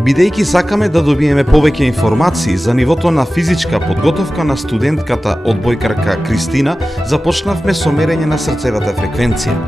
Бидејќи сакаме да добиеме повеќе информации за нивото на физичка подготовка на студентката одбојкарка Кристина, започнавме со мерење на срцевата фреквенција.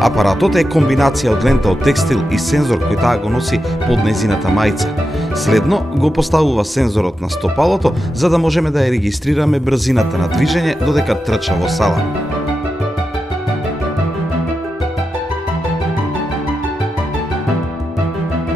Апаратот е комбинација од лента од текстил и сензор кој таа го носи под незината мајца. Следно го поставува сензорот на стопалото за да можеме да ја регистрираме брзината на движење додека трча во сала.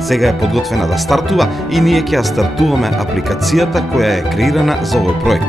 Сега е подготвена да стартува и ние ќе ја стартуваме апликацијата која е креирана за овој проект.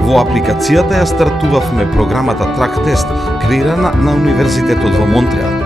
Во апликацијата ја стартувавме програмата Track Test, креирана на Универзитетот во Монтреал.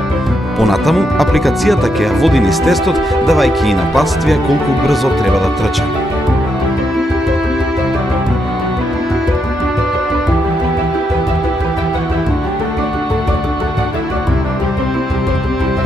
Понатаму, апликацијата ќе ја води низ тестот, давајќи и нападствија колку брзо треба да трча.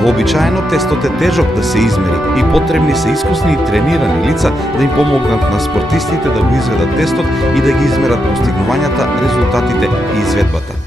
Вообичаено тестот е тежок да се измери и потребни се искусни и тренирани лица да им помогнат на спортистите да го изведат тестот и да ги измерат постигнувањата, резултатите и изведбата.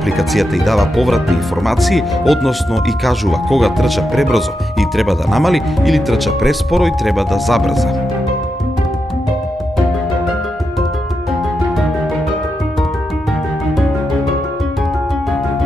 Апликацијата и дава повратни информации, односно и кажува кога трча пребрзо и треба да намали или трча преспоро и треба да забрза.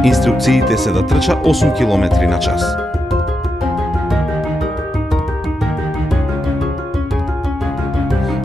Инструкциите се да трча 8 км на час.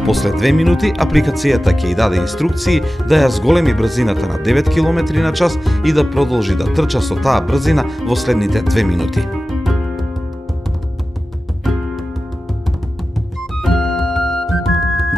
После две минути, апликацијата ќе ја даде инструкции да ја зголеми брзината на 9 км на час и да продолжи да трча со таа брзина во следните две минути.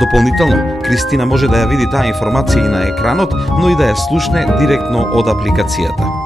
Дополнително, Кристина може да ја види таа информација и на екранот, но и да ја слушне директно од апликацијата.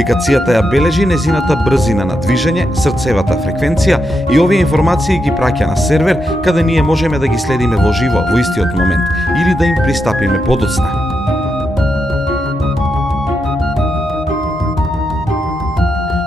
Апликацијата ја бележи незината брзина на движење, срцевата фреквенција и овие информации ги праќа на сервер каде ние можеме да ги следиме во живо во истиот момент или да им пристапиме подоцна.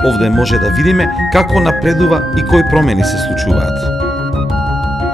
Овде може да видиме како напредува и кои промени се случуваат.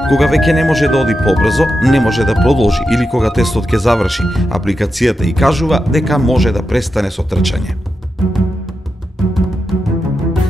Кога веќе не може да оди побрзо, не може да продолжи или кога тестот ќе заврши, апликацијата и кажува дека може да престане со трчање.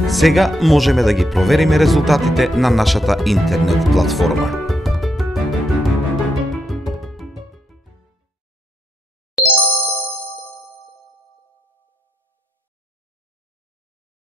Сега можеме да ги провериме резултатите на нашата интернет платформа.